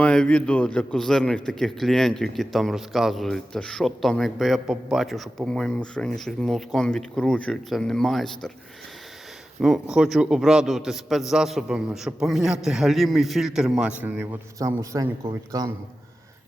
Маю відео для козирних таких клієнтів, які там розказують, що там, якби я побачив, що по моїй машині щось молотком відкручують, це не майстер. Ну, хочу обрадувати спецзасобами, щоб поміняти галімий фільтр масляний от в цьому сеніку від Кангу.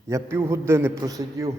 Я півгодини просидів.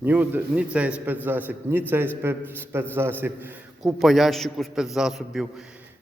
Ні, ні цей спецзасіб, ні цей спецзасіб, купа ящику спецзасобів,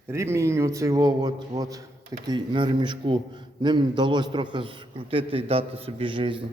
ремінь оцей от, от, такий на ремішку. Ним вдалося трохи скрутити і дати собі життя.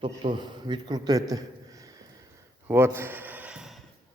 Тобто відкрутити. От.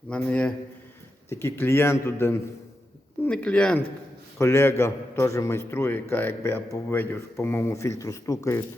У мене є такий клієнт один. Не клієнт, колега теж майструє, яка якби я повидів, що по моєму фільтру стукають.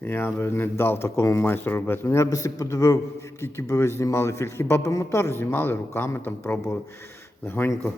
Я би не дав такому майстру робити. Ну я би си подивив, скільки би ви знімали фільтр. Хіба би мотор знімали, руками там пробували легонько.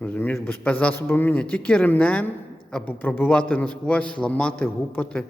Розумієш, бо спецзасоби мені тільки ремнем або пробивати насквозь, ламати, гупати.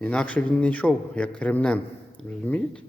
Інакше він не йшов, як ремнем. Розумієте?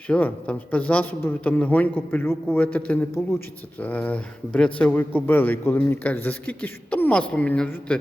Все, там спецзасоби, там легонько пилюку витерти не вийде. Це бряцевої кобили. І коли мені кажуть, за скільки що там масло мені жити,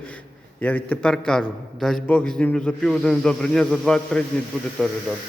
я відтепер кажу, дасть Бог знімлю за півгодини добре, ні, за 2-3 дні буде теж добре.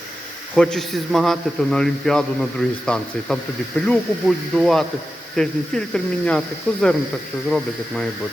Хочеш сі змагати, то на Олімпіаду на другій станції. Там тобі пилюку будуть здувати, тиждень фільтр міняти, козирно так що зроблять, як має бути.